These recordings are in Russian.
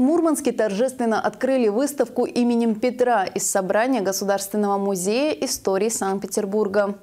В Мурманске торжественно открыли выставку именем Петра из собрания Государственного музея истории Санкт-Петербурга.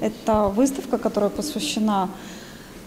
Это выставка, которая посвящена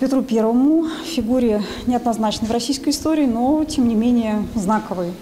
Петру Первому, фигуре неоднозначной в российской истории, но тем не менее знаковой.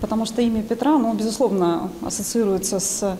Потому что имя Петра, оно, безусловно, ассоциируется с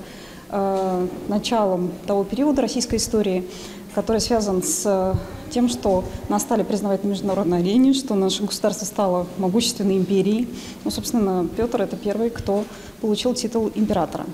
э, началом того периода российской истории, который связан с тем, что нас стали признавать на международной арене, что наше государство стало могущественной империей. Ну, собственно, Петр – это первый, кто получил титул императора.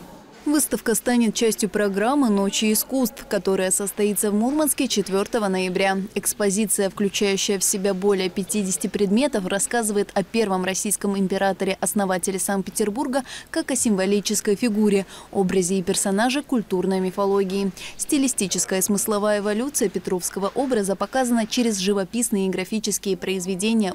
Выставка станет частью программы «Ночи искусств», которая состоится в Мурманске 4 ноября. Экспозиция, включающая в себя более 50 предметов, рассказывает о первом российском императоре-основателе Санкт-Петербурга как о символической фигуре, образе и персонаже культурной мифологии. Стилистическая и смысловая эволюция петровского образа показана через живописные и графические произведения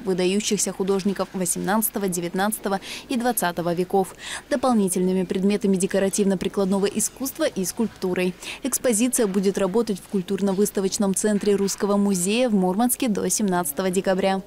выдающихся художников 18, 19 и 20 веков. Дополнительными предметами декоративно прикладного искусства и скульптурой. Экспозиция будет работать в культурно-выставочном центре Русского музея в Мурманске до 17 декабря.